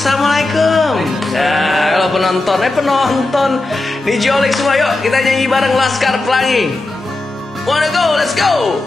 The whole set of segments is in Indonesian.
Assalamualaikum. Nah, kalau penonton, eh penonton, dijolik semua yuk kita nyanyi bareng Laskar Pelangi. Wanna go, let's go.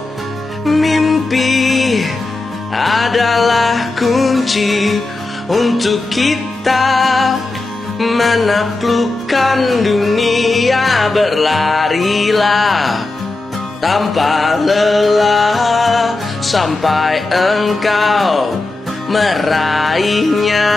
Mimpi adalah kunci untuk kita menaklukkan dunia berlarilah tanpa lelah sampai engkau meraihnya.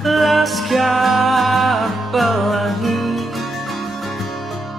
Laskar pelangi?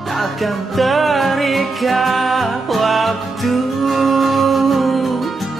Takkan terikat waktu?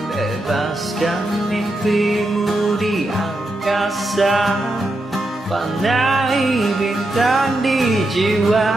Bebaskan mimpimu di angkasa. Panai bintang di jiwa.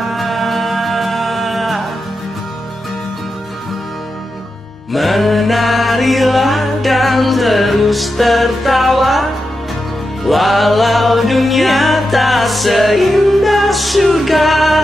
Menarilah dan terus tertawa Walau dunia tak seindah surga.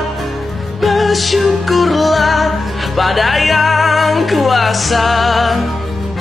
Bersyukurlah pada yang kuasa.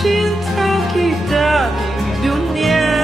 Cinta kita di dunia.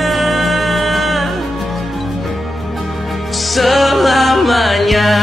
Selamanya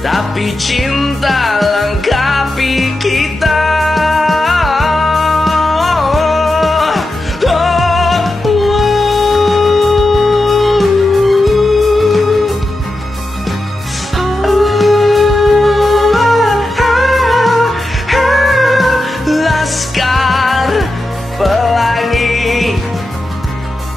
Tapi cinta lengkapi kita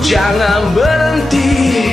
Jangan berhenti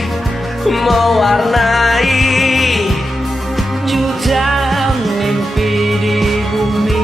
mewarnai Jutaan mimpi di bumi.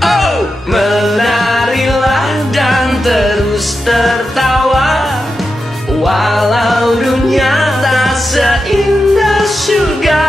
Oh, menarilah dan terus tertawa Walau dunia tak seindah surga.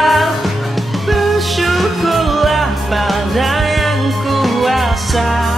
Bersyukurlah pada yang kuasa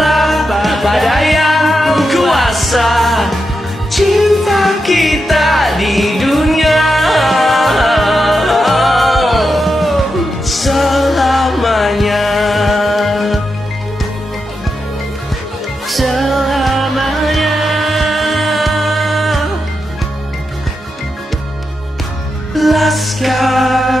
laskar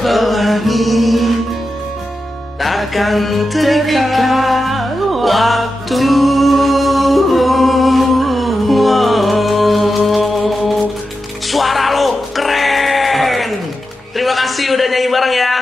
pelangi. Takkan terikat waktu. Suara lo keren. Terima kasih udah nyanyi bareng ya.